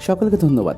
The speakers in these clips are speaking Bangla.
সকলকে ধন্যবাদ।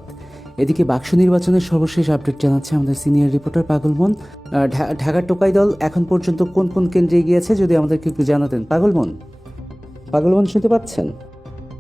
এদিকে বাক্স নির্বাচনের সর্বশেষ আপডেট জানাচ্ছে আমাদের সিনিয়র রিপোর্টার পাগলমন ঢাকার টোকাই দল এখন পর্যন্ত কোন কোন কেন্দ্রে গিয়েছে যদি আমাদেরকে একটু জানাতেন। পাগলমন পাগলমন শুনতে পাচ্ছেন?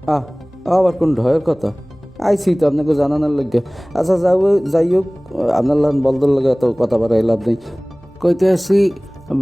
আহ, আবার কোন ঢয়ের কথা? আইসি তো আপনাকে জানানোর লাগে। আচ্ছা যাও, যাই হোক, আপনার লান বলদর লাগে এত কথা বাড়াই লাভ নেই। কইতে আসি,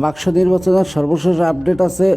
বাক্স নির্বাচনের সর্বশেষ আপডেট আছে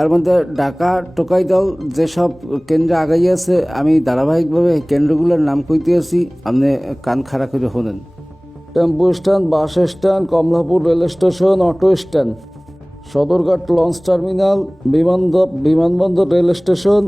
এর মধ্যে ঢাকা, টোকাই দল যেসব কেন্দ্রে আগাই আছে, আমি ধারাবাহিকভাবে কেন্দ্রগুলোর নাম কইতে আসি আপনি কান খাড়া করে শোনেন। Tempo stand, bus stand, Kamalapur rail station, auto stand, Sadarghat launch terminal বিমানবন্দর বিমানবন্দর rail station,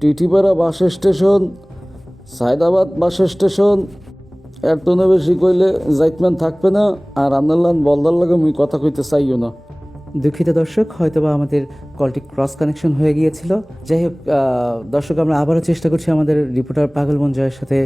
Titipara bus station, Sayedabad bus station. এর তো বেশি কইলে যাইতমান থাকবে না, আর আন্দাল্লান বলদার লাগে মুই কথা কইতে চাইও না। দুঃখিত দর্শক হয়তোবা আমাদের কলটি ক্রস কানেকশন হয়ে গিয়েছিল। যাই হোক দর্শক আমরা আবারও চেষ্টা করছি আমাদের রিপোর্টার পাগলমন জয়ের সাথে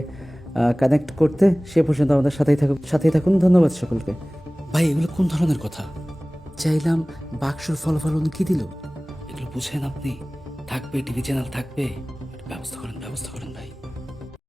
কানেক্ট করতে। সে পর্যন্ত আমাদের সাথেই থাকুন সাথেই থাকুন। ধন্যবাদ সকলকে। ভাই এগুলো কোন ধরনের কথা? চাইলাম বাক্সর ফলাফলন কি দিল? এগুলো বুঝেন আপনি। থাকবে টিভি চ্যানেল থাকবে। ব্যবস্থা করেন ব্যবস্থা করেন ভাই।